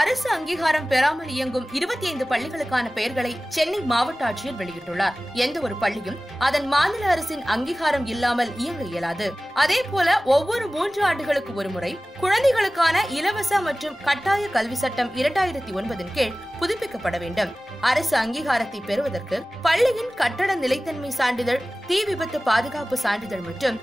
அரசு அங்கீகாரம் பெறாமல் இயங்கும் இருபத்தி ஐந்து பள்ளிகளுக்கான பெயர்களை சென்னை மாவட்ட ஆட்சியர் வெளியிட்டுள்ளார். எந்த ஒரு பள்ளியும் அதன் மாநில அரசின் அங்கீகாரம் இல்லாமல் இயங்க இயலாது. அதே போல ஒவ்வொரு மூன்று ஆண்டுகளுக்கு ஒருமுறை குழந்தைகளுக்கான இலவச மற்றும் கட்டாய கல்வி சட்டம் இரண்டாயிரத்தி ஒன்பதின் கீழ் புதுப்பிக்கப்பட வேண்டும். அரசு அங்கீகாரத்தை பெறுவதற்கு பள்ளியின் கட்டட நிலைத்தன்மை சான்றிதழ் தீ விபத்து பாதுகாப்பு சான்றிதழ் மற்றும்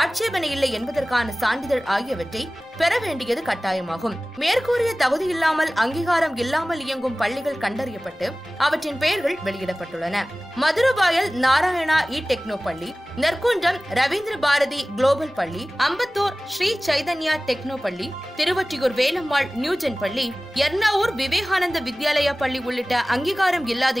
ஆட்சேபனை இல்லை என்பதற்கான சான்றிதழ் ஆகியவற்றை பெற வேண்டியது கட்டாயமாகும். மேற்கூறிய தகுதி இல்லாமல் அங்கீகாரம் இல்லாமல் இயங்கும் பள்ளிகள் கண்டறியப்பட்டு அவற்றின் பெயர்கள் வெளியிடப்பட்டுள்ளன. மதுரவாயல் நாராயணா இ டெக்னோ பள்ளி நெற்குன்றம் ரவீந்திர பாரதி குளோபல் பள்ளி அம்பத்தூர் ஸ்ரீ சைதன்யா டெக்னோ பள்ளி திருவொற்றியூர் வேலம்மாள் நியூஜென் பள்ளி எர்ணாவூர் விவேகானந்த வித்யாலயா பள்ளி உள்ளிட்ட அங்கீகாரம் இல்லாத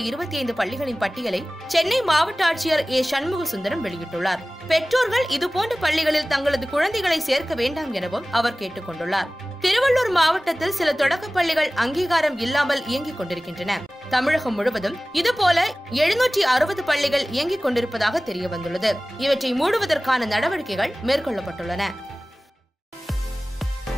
இருபத்தி ஐந்து பள்ளிகளின் பட்டியலை சென்னை மாவட்ட ஆட்சியர் ஏ. சண்முக சுந்தரம் வெளியிட்டுள்ளார். பெற்றோர்கள் இதுபோன்ற பள்ளிகளில் தங்களது குழந்தைகளை சேர்க்க வேண்டாம் எனவும் அவர் கேட்டுக் கொண்டுள்ளார் திருவள்ளூர் மாவட்டத்தில் சில தொடக்கப் பள்ளிகள் அங்கீகாரம் இல்லாமல் இயங்கிக் கொண்டிருக்கின்றன. தமிழகம் முழுவதும் இதுபோல எழுநூற்றி அறுபது பள்ளிகள் இயங்கிக் கொண்டிருப்பதாக தெரிய வந்துள்ளது இவற்றை மூடுவதற்கான நடவடிக்கைகள் மேற்கொள்ளப்பட்டுள்ளன.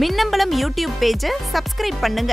மின்னம்பலம் யூடியூப் பேஜை சப்ஸ்கிரைப் பண்ணுங்க.